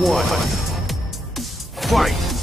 One. Fight!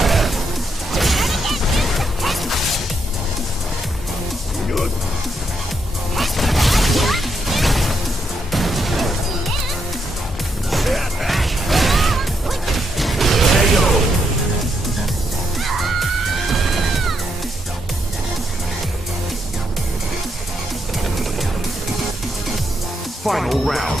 Final round.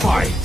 Fight!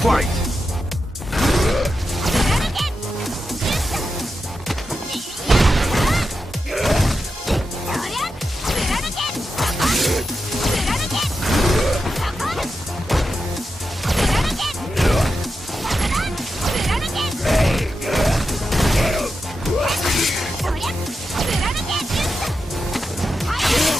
Fight!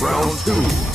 Round two.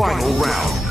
Final round.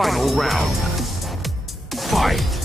Final round. Fight!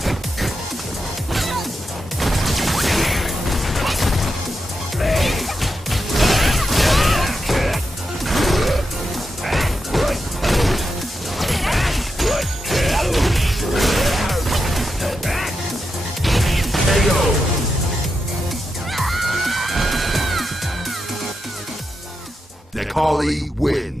Necalli wins.